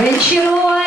Гончарова.